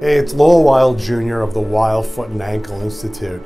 Hey, it's Lowell Weil Jr. of the Weil Foot and Ankle Institute.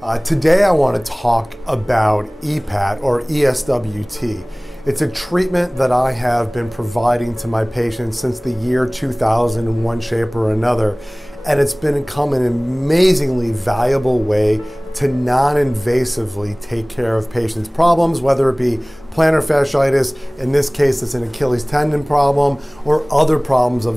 Uh, today I want to talk about EPAT or ESWT. It's a treatment that I have been providing to my patients since the year 2000 in one shape or another. And it's become an amazingly valuable way to non-invasively take care of patients' problems, whether it be plantar fasciitis, in this case it's an Achilles tendon problem, or other problems of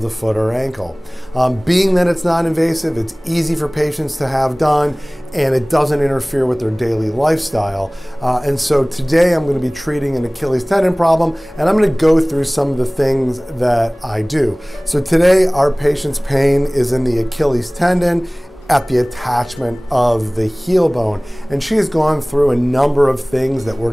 the foot or ankle. Um, being that it's non-invasive, it's easy for patients to have done, and it doesn't interfere with their daily lifestyle. Uh, and so today I'm going to be treating an Achilles tendon problem, and I'm going to go through some of the things that I do. So today our patient's pain is in the Achilles tendon at the attachment of the heel bone. And she has gone through a number of things that were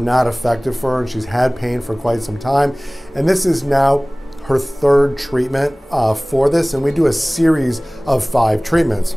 not effective for her, and she's had pain for quite some time. And this is now her third treatment uh, for this, and we do a series of five treatments.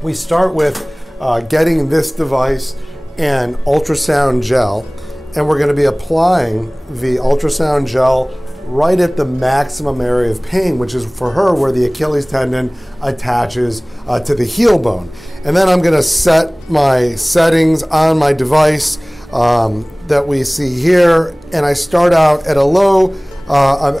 We start with uh, getting this device and ultrasound gel, and we're going to be applying the ultrasound gel right at the maximum area of pain, which is for her where the Achilles tendon attaches uh, to the heel bone. And then I'm going to set my settings on my device um, that we see here, and I start out at a low uh, uh,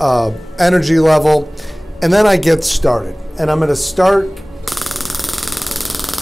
uh energy level, and then I get started. And I'm going to start,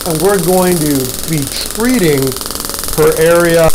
and we're going to be treating her area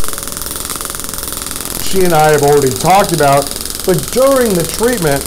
she and I have already talked about but during the treatment,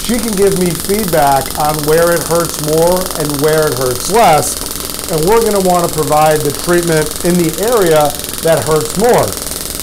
she can give me feedback on where it hurts more and where it hurts less. And we're going to want to provide the treatment in the area that hurts more.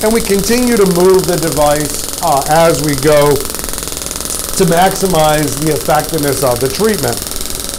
And we continue to move the device uh, as we go to maximize the effectiveness of the treatment.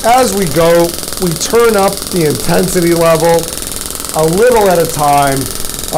As we go, we turn up the intensity level a little at a time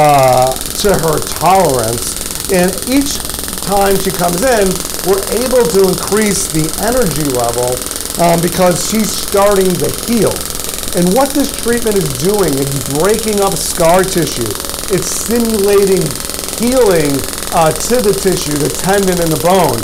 uh, to her tolerance. And each time she comes in, we're able to increase the energy level um, because she's starting to heal. And what this treatment is doing is breaking up scar tissue. It's stimulating healing uh, to the tissue, the tendon and the bone.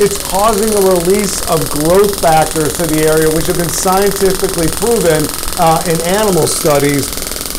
It's causing a release of growth factors to the area, which have been scientifically proven uh, in animal studies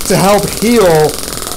to help heal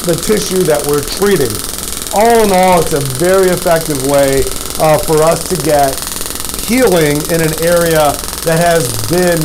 the tissue that we're treating all in all, it's a very effective way uh, for us to get healing in an area that has been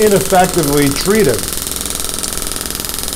ineffectively treated.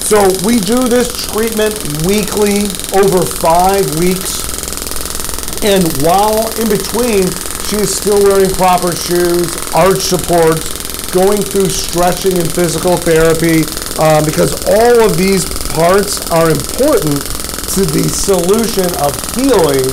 So we do this treatment weekly over five weeks. And while in between, she is still wearing proper shoes, arch supports, going through stretching and physical therapy, um, because all of these parts are important to the solution of healing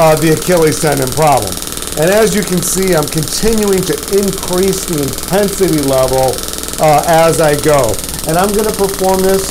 uh, the Achilles tendon problem. And as you can see, I'm continuing to increase the intensity level uh, as I go. And I'm going to perform this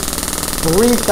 3,000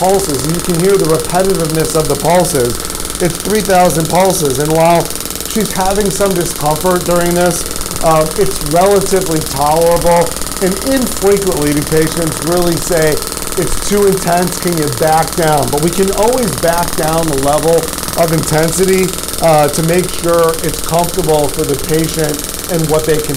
pulses. You can hear the repetitiveness of the pulses. It's 3,000 pulses. And while she's having some discomfort during this, uh, it's relatively tolerable. And infrequently do patients really say, it's too intense, can you back down? But we can always back down the level of intensity uh, to make sure it's comfortable for the patient and what they can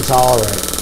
tolerate.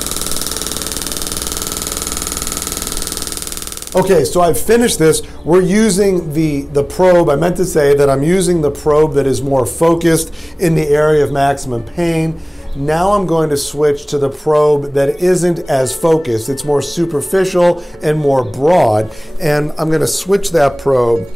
Okay, so I've finished this. We're using the, the probe. I meant to say that I'm using the probe that is more focused in the area of maximum pain. Now I'm going to switch to the probe that isn't as focused. It's more superficial and more broad. And I'm going to switch that probe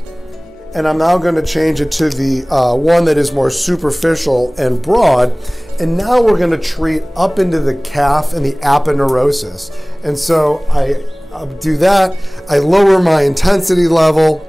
and I'm now going to change it to the uh, one that is more superficial and broad. And now we're going to treat up into the calf and the aponeurosis. And so I I'll do that. I lower my intensity level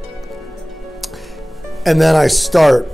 and then I start.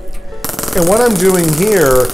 And what I'm doing here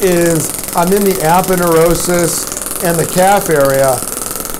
is I'm in the aponeurosis and the calf area,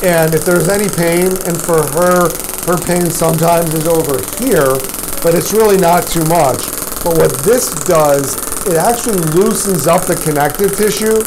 and if there's any pain, and for her, her pain sometimes is over here, but it's really not too much. But what this does, it actually loosens up the connective tissue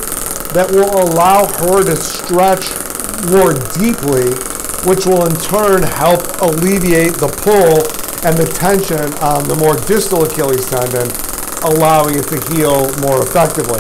that will allow her to stretch more deeply, which will in turn help alleviate the pull and the tension on the more distal Achilles tendon, allowing it to heal more effectively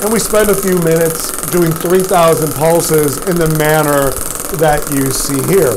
and we spend a few minutes doing 3,000 pulses in the manner that you see here.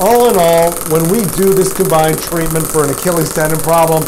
All in all, when we do this combined treatment for an Achilles tendon problem,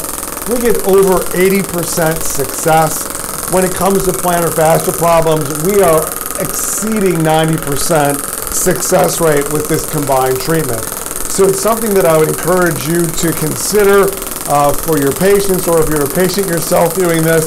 we get over 80% success. When it comes to plantar fascia problems, we are exceeding 90% success rate with this combined treatment. So it's something that I would encourage you to consider uh, for your patients, or if you're a patient yourself doing this,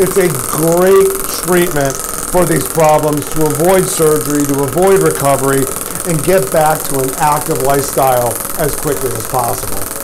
it's a great treatment for these problems to avoid surgery, to avoid recovery, and get back to an active lifestyle as quickly as possible.